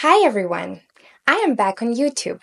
Hi everyone! I am back on YouTube.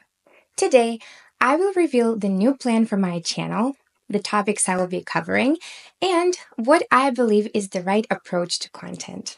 Today, I will reveal the new plan for my channel, the topics I will be covering, and what I believe is the right approach to content.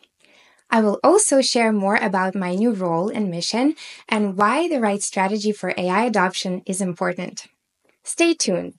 I will also share more about my new role and mission and why the right strategy for AI adoption is important. Stay tuned.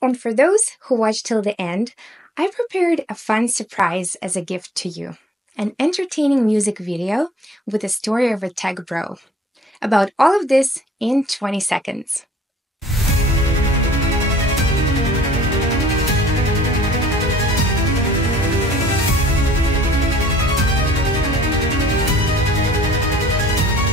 And for those who watch till the end, I prepared a fun surprise as a gift to you an entertaining music video with the story of a tech bro. About all of this in 20 seconds.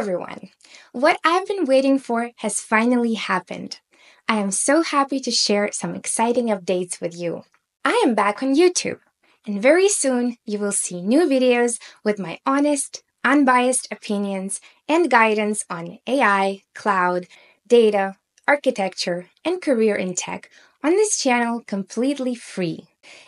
Everyone! What I've been waiting for has finally happened. I am so happy to share some exciting updates with you. I am back on YouTube, and very soon you will see new videos with my honest, unbiased opinions and guidance on AI, cloud, data, architecture, and career in tech on this channel completely free.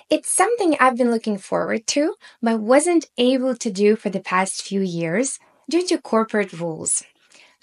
It's something I've been looking forward to, but wasn't able to do for the past few years due to corporate rules.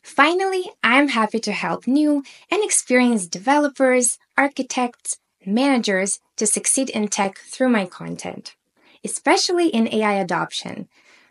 Finally, I'm happy to help new and experienced developers, architects, managers to succeed in tech through my content, especially in AI adoption.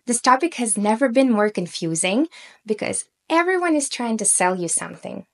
This topic has never been more confusing because everyone is trying to sell you something.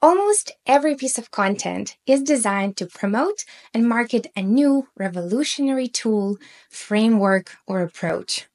Almost every piece of content is designed to promote and market a new revolutionary tool, framework, or approach.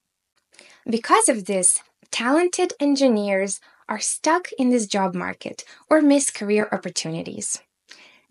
Because of this, talented engineers are stuck in this job market or miss career opportunities.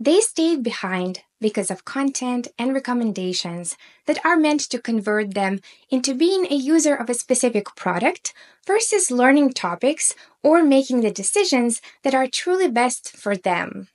They stayed behind because of content and recommendations that are meant to convert them into being a user of a specific product versus learning topics or making the decisions that are truly best for them.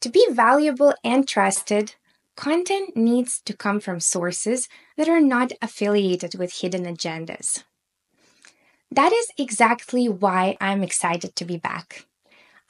To be valuable and trusted, content needs to come from sources that are not affiliated with hidden agendas. That is exactly why I'm excited to be back.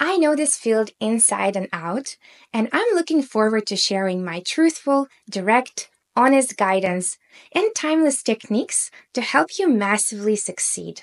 I know this field inside and out, and I'm looking forward to sharing my truthful, direct, honest guidance and timeless techniques to help you massively succeed.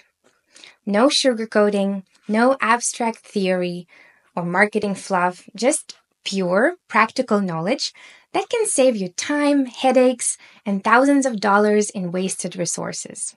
No sugarcoating, no abstract theory or marketing fluff, just pure, practical knowledge that can save you time, headaches, and thousands of dollars in wasted resources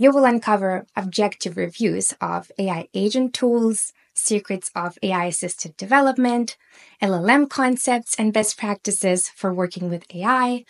you will uncover objective reviews of AI agent tools, secrets of AI assisted development, LLM concepts and best practices for working with AI,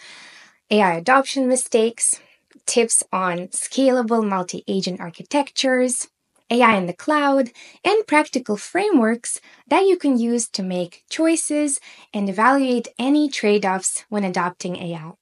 AI adoption mistakes, tips on scalable multi agent architectures, AI in the cloud, and practical frameworks that you can use to make choices and evaluate any trade offs when adopting AI.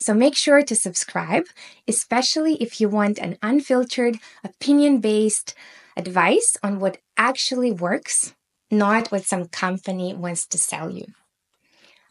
So make sure to subscribe, especially if you want an unfiltered, opinion based advice on what actually works, not what some company wants to sell you.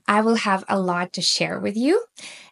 I will have a lot to share with you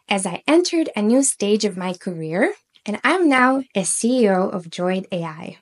as I entered a new stage of my career, and I'm now a CEO of Droid AI.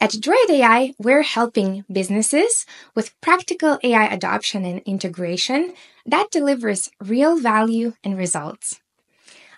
At Droid AI, we're helping businesses with practical AI adoption and integration that delivers real value and results.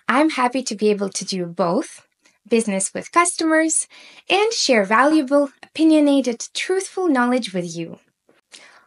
I'm happy to be able to do both business with customers and share valuable, opinionated, truthful knowledge with you.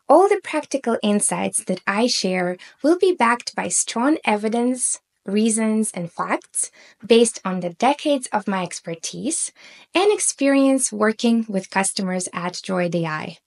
All the practical insights that I share will be backed by strong evidence, reasons, and facts based on the decades of my expertise and experience working with customers at Droid AI,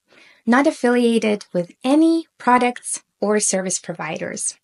not affiliated with any products or service providers.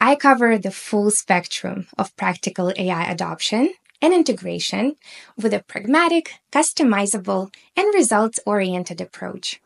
I cover the full spectrum of practical AI adoption and integration with a pragmatic, customizable, and results oriented approach.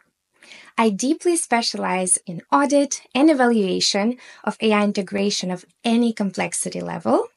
I deeply specialize in audit and evaluation of AI integration of any complexity level.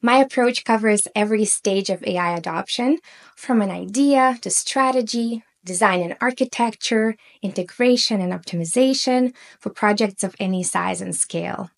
My approach covers every stage of AI adoption, from an idea to strategy, design and architecture, integration and optimization for projects of any size and scale.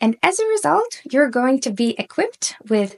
And as a result, you're going to be equipped with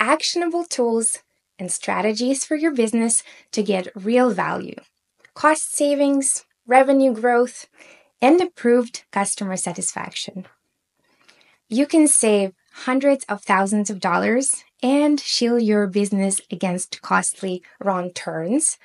actionable tools, and strategies for your business to get real value, cost savings, revenue growth, and improved customer satisfaction. You can save hundreds of thousands of dollars and shield your business against costly wrong turns,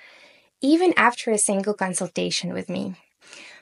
even after a single consultation with me.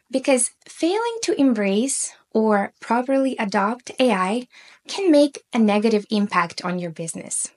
Because failing to embrace or properly adopt AI can make a negative impact on your business.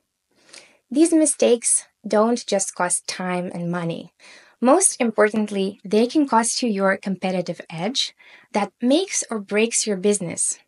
These mistakes don't just cost time and money. Most importantly, they can cost you your competitive edge that makes or breaks your business.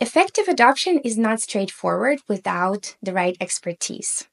Effective adoption is not straightforward without the right expertise.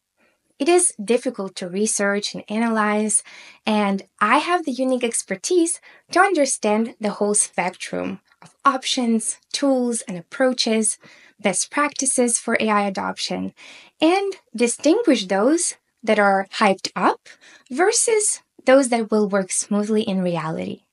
It is difficult to research and analyze, and I have the unique expertise to understand the whole spectrum of options, tools, and approaches, best practices for AI adoption, and distinguish those that are hyped up versus those that will work smoothly in reality.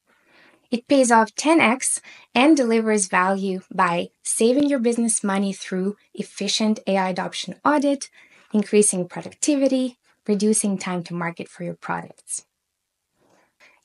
It pays off 10x and delivers value by saving your business money through efficient AI adoption audit, increasing productivity, reducing time to market for your products.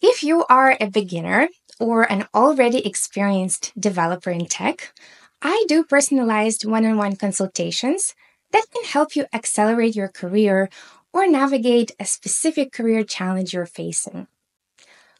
If you are a beginner or an already experienced developer in tech, I do personalized one on one consultations that can help you accelerate your career or navigate a specific career challenge you're facing.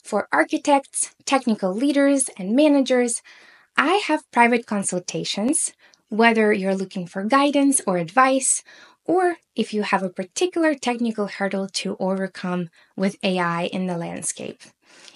For architects, technical leaders, and managers, I have private consultations, whether you're looking for guidance or advice, or if you have a particular technical hurdle to overcome with AI in the landscape.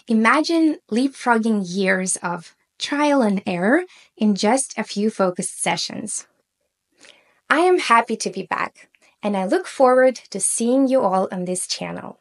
Imagine leapfrogging years of trial and error in just a few focused sessions. I am happy to be back, and I look forward to seeing you all on this channel.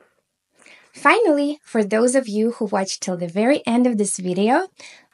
Finally, for those of you who watched till the very end of this video,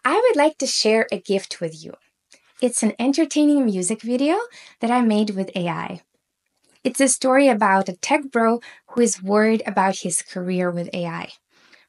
I would like to share a gift with you. It's an entertaining music video that I made with AI. It's a story about a tech bro who is worried about his career with AI.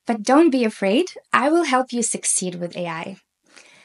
But don't be afraid, I will help you succeed with AI.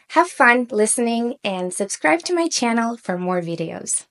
Have fun listening and subscribe to my channel for more videos.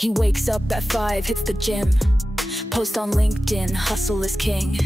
He wakes up at 5, hits the gym Post on LinkedIn, hustle is king.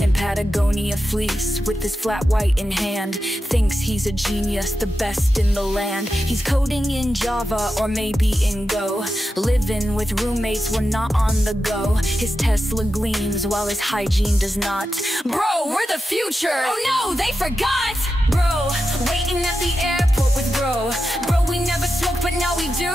In Patagonia fleece with his flat white in hand. Thinks he's a genius, the best in the land. He's coding in Java or maybe in Go. Living with roommates, we're not on the go. His Tesla gleams while his hygiene does not. Bro, we're the future! Oh no, they forgot! Bro, waiting at the airport with bro. Bro, we never smoked but now we do.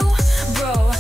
Bro,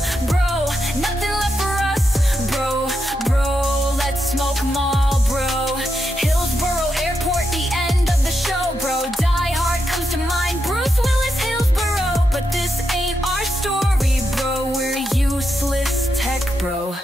our story, bro We're useless tech, bro.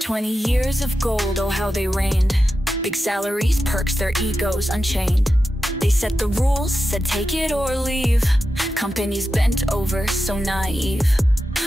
20 years of gold, oh how they reigned. Big salaries, perks, their egos unchained. They set the rules, said take it or leave. Companies bent over, so naive.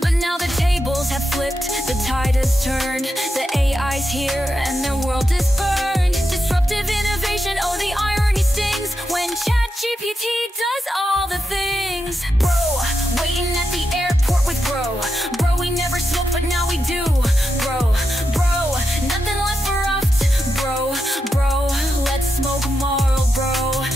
But now the tables have flipped, the tide has turned. The AI's here and their world is burned. Disruptive innovation, oh the irony stings. When ChatGPT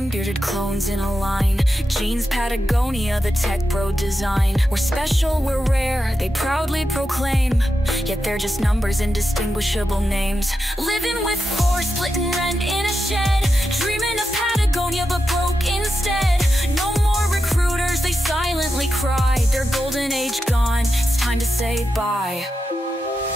same, bearded clones in a line. Jeans Patagonia, the tech bro design. We're special, we're rare, they proudly proclaim. Yet they're just numbers, indistinguishable names. Living with four, splitting rent in a shed. Dreaming of Patagonia, but broke instead. No more recruiters, they silently cry. Their golden age gone, it's time to say bye.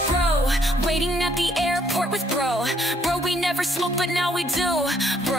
Bro, waiting at the airport with bro. Bro, we never smoked but now we do. Bro,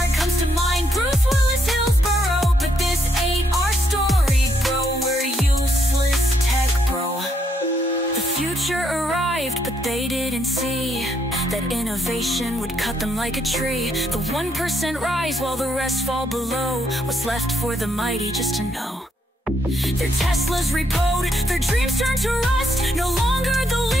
would cut them like a tree. The 1% rise while the rest fall below. What's left for the mighty just to know? Their Teslas repoed, their dreams turned to rust. No longer the leaders,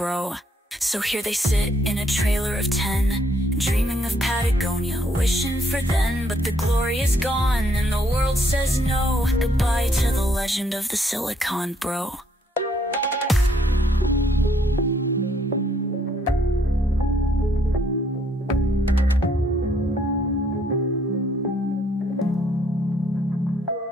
bro. So here they sit in a trailer of ten, dreaming of Patagonia, wishing for then, but the glory is gone, and the world says no. Goodbye to the legend of the Silicon Bro.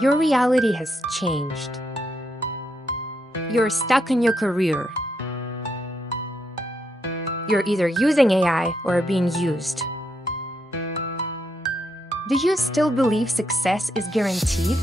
Your reality has changed. You're stuck in your career. You're either using AI or being used. Do you still believe success is guaranteed?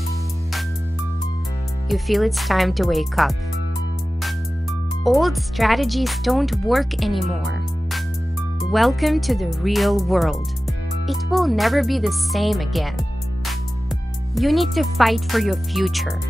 You feel it's time to wake up. Old strategies don't work anymore. Welcome to the real world. It will never be the same again. You need to fight for your future.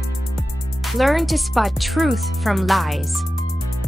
Learn to spot truth from lies.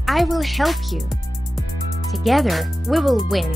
I will help you. Together, we will win.